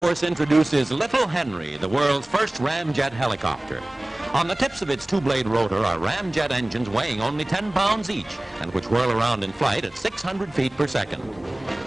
Force introduces Little Henry, the world's first ramjet helicopter. On the tips of its two-blade rotor are ramjet engines weighing only 10 pounds each and which whirl around in flight at 600 feet per second.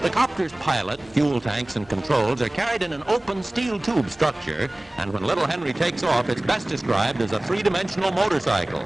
The copter's pilot, fuel tanks, and controls are carried in an open steel tube structure, and when Little Henry takes off, it's best described as a three-dimensional motorcycle.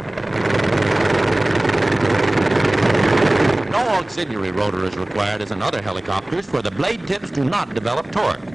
No auxiliary rotor is required as in other helicopters, for the blade tips do not develop torque.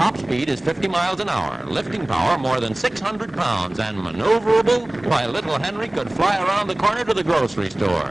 Top speed is 50 miles an hour, lifting power more than 600 pounds, and maneuverable, why little Henry could fly around the corner to the grocery store.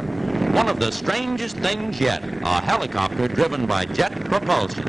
One of the strangest things yet, a helicopter driven by jet propulsion.